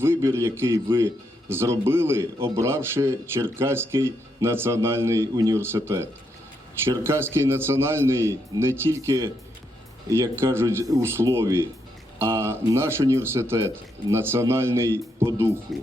Вибір, який ви зробили, обравши Черкаський національний університет. Черкаський національний не тільки, як кажуть у слові, а наш університет національний по духу.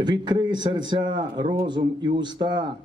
Відкрий серця, розум і уста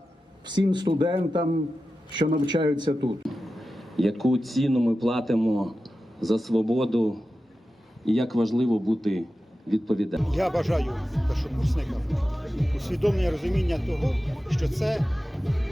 всім студентам, що навчаються тут. яку ціну ми платимо за свободу, і як важливо бути відповідальним. Я бажаю першокурсникам усвідомлення розуміння того, що це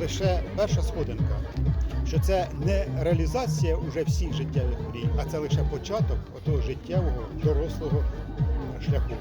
лише перша сходинка, що це не реалізація уже всіх життєвих мрій, а це лише початок отого життєвого дорослого шляху.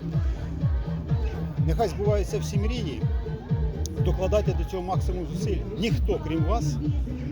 Нехай збуваються всі мрії, докладайте до цього максимум зусиль. Ніхто, крім вас,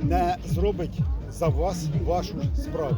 не зробить за вас вашу справу.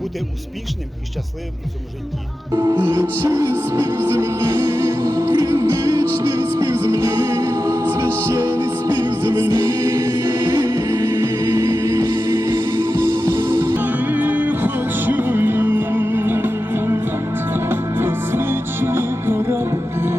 Бути успішним і щасливим у цьому житті. Спів священий спів землі. Тихо чую кораблі,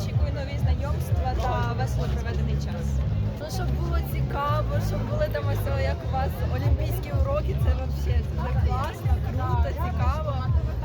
очікую нові знайомства та весело проведений час. Ну, щоб було цікаво, щоб були там ось як у вас олімпійські уроки, це взагалі дуже класно, круто, цікаво.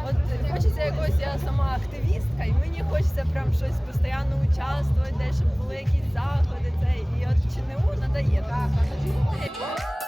От хочеться якось, я сама активістка, і мені хочеться прям щось постійно участвувати, де щоб були якісь заходи. Це і от ЧНУ надає. Так.